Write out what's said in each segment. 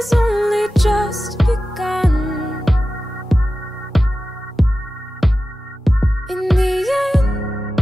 has only just begun. In the end,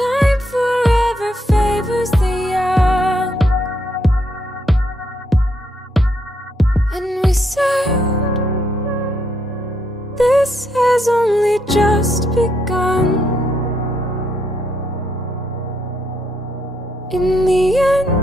time forever favors the young, and we this has only just begun. In the end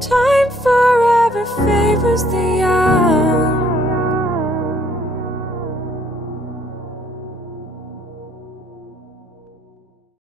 time forever favors the.